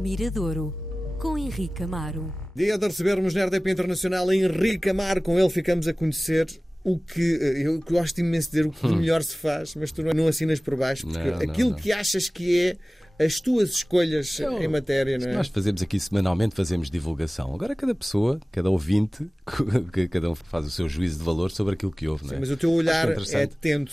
Miradouro, com Henrique Amaro. Dia de recebermos na RDP Internacional Henrique Amaro. Com ele ficamos a conhecer o que eh, eu gosto imenso de dizer o que de melhor se faz, mas tu não, assinas por baixo, porque Hum. Não, não, aquilo não. que achas que é as tuas escolhas em matéria, não é? Nós fazemos aqui semanalmente, fazemos divulgação. Agora cada pessoa, cada ouvinte, que cada um faz o seu juízo de valor sobre aquilo que ouve, não Sim, é? mas o teu olhar é interessante. atento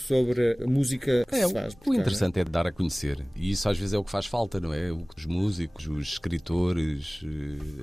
sobre a música que É, se faz. o interessante é dar a conhecer. E isso às vezes é o que faz falta, não é? Os músicos, os escritores,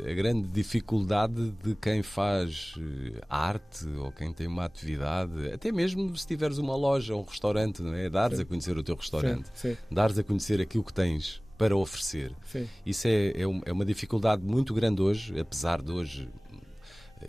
eh, a grande dificuldade de quem faz eh, arte ou quem tem uma atividade, até mesmo se tiveres uma loja ou um restaurante, não é? Dares a conhecer o teu restaurante, Sim, sim. dares a conhecer aquilo que tens para oferecer. Sim. Isso é, é, é uma dificuldade muito grande hoje, apesar de hoje,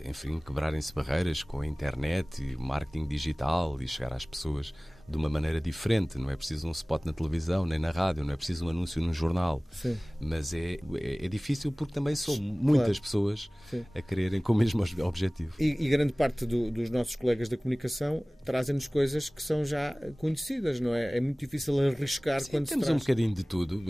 enfim, quebrarem-se barreiras com a internet e o marketing digital e chegar às pessoas de uma maneira diferente. Não é preciso um spot na televisão, nem na rádio, não é preciso um anúncio num jornal. Sim. Mas é, é, é difícil porque também são muitas pessoas Sim. a quererem com o mesmo ob- objetivo. E, e grande parte do- dos nossos colegas da comunicação trazem-nos coisas que são já conhecidas, não é? É muito difícil arriscar Sim, quando se temos traz. um bocadinho de tudo.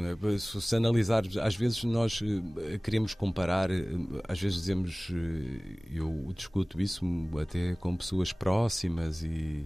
é? Se se analisarmos, às vezes nós eh, queremos comparar, eh, às vezes dizemos, eh, eu discuto isso até com pessoas próximas e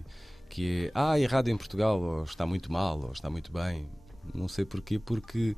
que é, ah, a rádio em Portugal ou está muito mal ou está muito bem. Não sei porquê, porque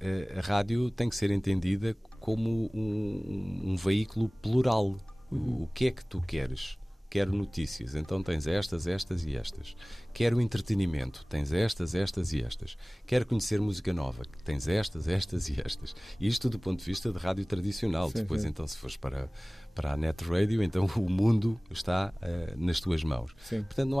eh, a rádio tem que ser entendida como um, um veículo plural. O- O que é que tu queres? Quero notícias, então tens estas, estas e estas. Quero entretenimento, tens estas, estas e estas. Quero conhecer música nova, tens estas, estas e estas. Isto do ponto de vista de rádio tradicional. Sim, Depois, sim. então, se fores para, para a net radio, então o mundo está eh, nas tuas mãos. Sim. Portanto, não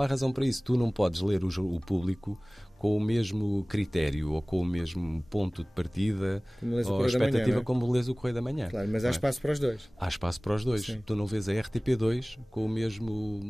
há razão para isso. Tu não podes ler o, o público com o mesmo critério ou com o mesmo ponto de partida ou Manhã, expectativa não é? como lês o Correio da Manhã. Claro, mas há é? espaço para os dois. Há espaço para os dois. Sim. Tu não vês a RTP2 com o mesmo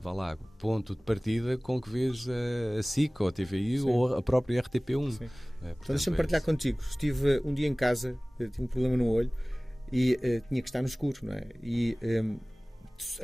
vá lá, ponto de partida com que vês a, a SIC ou a TVI Sim. ou a própria RTP1. Sim. É, Então deixa-me é partilhar contigo. Estive um dia em casa, eh, tinha um problema no olho e eh, tinha que estar no escuro, não é? E eh,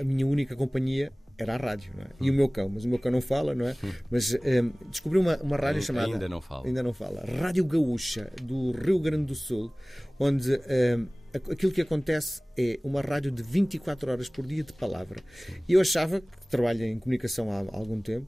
a minha única companhia era a rádio, não é? E o meu cão, mas o meu cão não fala, não é? Mas eh, descobri uma, uma rádio Ainda- chamada. ainda não fala. Ainda não fala. Rádio Gaúcha, do Rio Grande do Sul, onde eh, aqu- aquilo que acontece é uma rádio de 24 horas por dia de palavra. E eu achava, que trabalho em comunicação há algum tempo,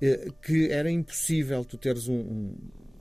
eh, que era impossível tu teres um, um,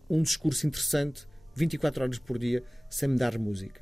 um discurso interessante 24 horas por dia sem me dar música.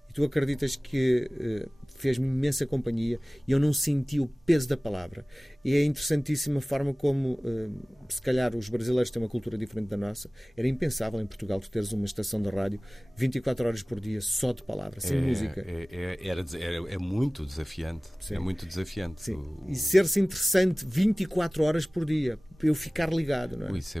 E tu acreditas que eh, fez-me imensa companhia e eu não senti o peso da palavra. E é interessantíssima a forma como, eh, se calhar, os brasileiros têm uma cultura diferente da nossa. Era impensável em Portugal tu teres uma estação de rádio 24 horas por dia só de palavra, sem é, música. É, é- era, é muito desafiante. Sim. É muito desafiante. Sim. O- E ser-se interessante 24 horas por dia, eu ficar ligado, não é? o- Isso é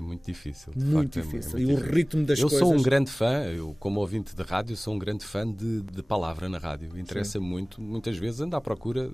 muito difícil. Muito facto, é- é difícil. muito e o difícil. ritmo das eu coisas. sou um grande fã, eu, como ouvinte de rádio, sou um grande fã de, de palavra na rádio. Interessa muito, muitas vezes ando à procura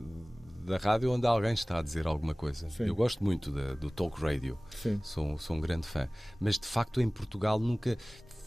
da rádio onde alguém está a dizer alguma coisa. Sim. Eu gosto muito da- do talk radio, Sim. sou, sou um grande fã. Mas de facto em Portugal nunca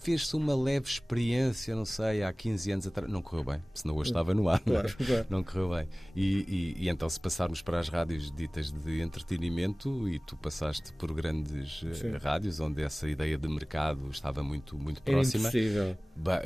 fez-se uma leve experiência, não sei, há 15 anos atrás. Não correu bem, senão hoje estava no ar. não é? Claro, claro. Não correu bem. E, e- e então, se passarmos para as rádios ditas de entretenimento, e tu passaste por grandes eh, Sim. rádios onde essa ideia de mercado estava muito, muito Era próxima. impossível.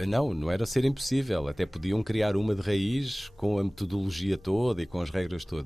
Não, não era ser impossível. Até podiam criar uma de raiz com a metodologia toda e com as regras todas.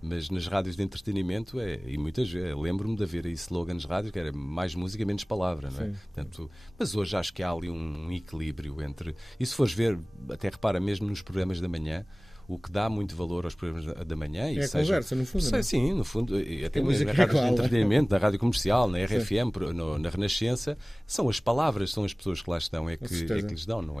Mas nas rádios de entretenimento, é, e muitas vezes, lembro-me de haver aí slogans rádio que era mais música, menos palavra, não é? Sim. Portanto, mas hoje acho que há ali um, equilíbrio entre. E se fores ver, até repara, mesmo nos programas da manhã. O que dá muito valor aos programas da- manhã e É a seja- conversa, no fundo, Sei, não é? Sim, no fundo, e até A mesmo música na é rádio de entretenimento, na rádio comercial, na RFM, no- na Renascença, são as palavras, são as pessoas que lá estão, é que, é que lhes dão, não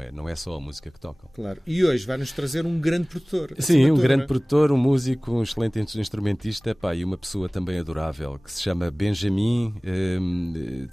é, não é só a música que tocam. Claro. E hoje vai-nos trazer um grande produtor. Sim, um grande é? produtor, um músico, um excelente instrumentista pá, e uma pessoa também adorável que se chama Benjamin. hum,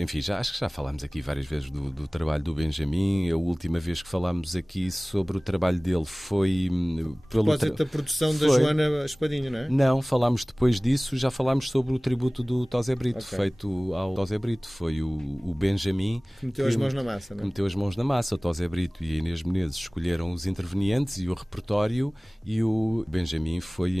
enfim, já, acho que já falámos aqui várias vezes do, do trabalho do Benjamin. A última vez que falámos aqui sobre o trabalho dele foi hum, Um, pelo propósito da produção da Foi. Joana Espadinho, não é? Não, falámos depois disso, já falámos sobre o tributo do Tosé Brito, Ok. feito ao Tosé Brito. Foi o, o Benjamin Que meteu que as mãos na massa, não é? meteu as mãos na massa. O Tosé Brito e a Inês Menezes escolheram os intervenientes e o repertório e o Benjamin foi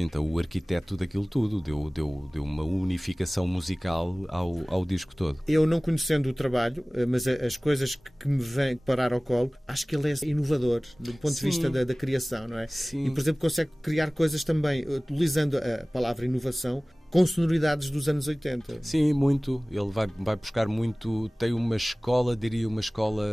então o arquiteto daquilo tudo, deu, deu, deu uma unificação musical ao, ao disco todo. Eu não conhecendo o trabalho, eh, mas as coisas que me vêm parar ao colo, acho que ele é inovador do ponto de Sim. vista da, da criação, não é? Sim. E, por exemplo, consegue criar coisas também, utilizando a palavra inovação, com sonoridades dos anos 80. Sim, muito. Ele vai, vai buscar muito. Tem uma escola, diria uma escola.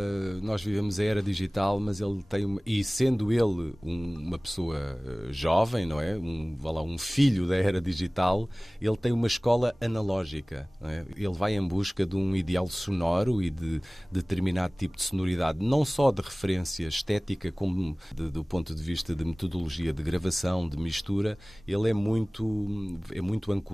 Nós vivemos a era digital, mas ele tem uma. E sendo ele um- uma pessoa eh, jovem, não é? Um, lá, um filho da era digital, ele tem uma escola analógica. é? Ele vai em busca de um ideal sonoro e de determinado tipo de sonoridade, não só de referência estética, como de- do ponto de vista de metodologia de gravação, de mistura. Ele é muito, é muito ancorado,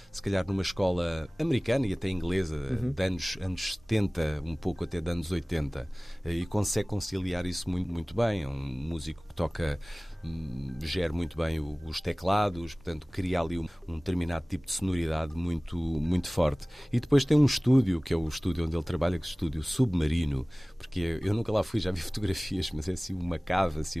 se calhar, numa escola americana e até inglesa, de anos, anos 70, um pouco até de anos 80, eh, e consegue conciliar isso muito, muito bem. É um músico que toca hum, gera muito bem os teclados, portanto, cria ali um, determinado tipo de sonoridade muito, muito forte. E depois tem um estúdio, que é o estúdio onde ele trabalha, que é o estúdio submarino, porque eu nunca lá fui, já vi fotografias, mas é assim uma cave assim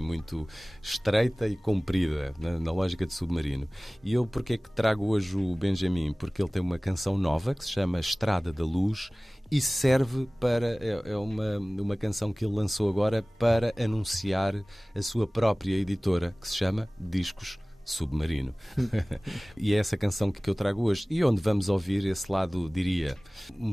muito estreita e comprida, na, na lógica de submarino. E eu, porque é que trago hoje o Benjamin? Porque ele tem uma canção nova que se chama Estrada da Luz e serve para. É, é uma, uma canção que ele lançou agora para anunciar a sua própria editora, que se chama Discos Submarino. e é essa canção que eu trago hoje. E onde vamos ouvir esse lado, diria, um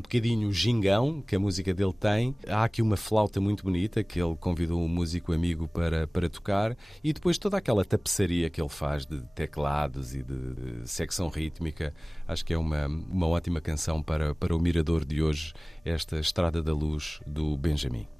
bocadinho gingão que a música dele tem. Há aqui uma flauta muito bonita que ele convidou um músico amigo para, para tocar. E depois toda aquela tapeçaria que ele faz de teclados e de, de secção rítmica. Acho que é uma, uma ótima canção para, para o Mirador de hoje, esta Estrada da Luz do Benjamin.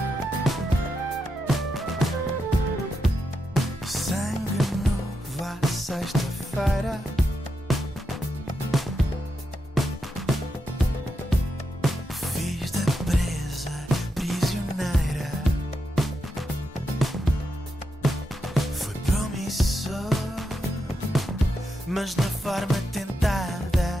Mas na forma tentada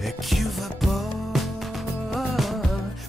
é que o vapor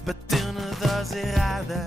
bateu na dose errada.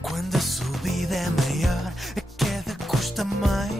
Quando a subida é maior, a queda custa mais.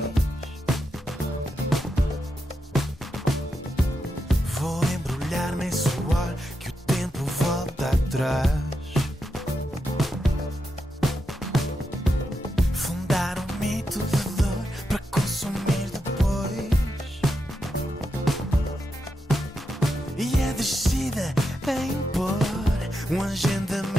Vou embrulhar-me em suor, que o tempo volta atrás.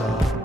Só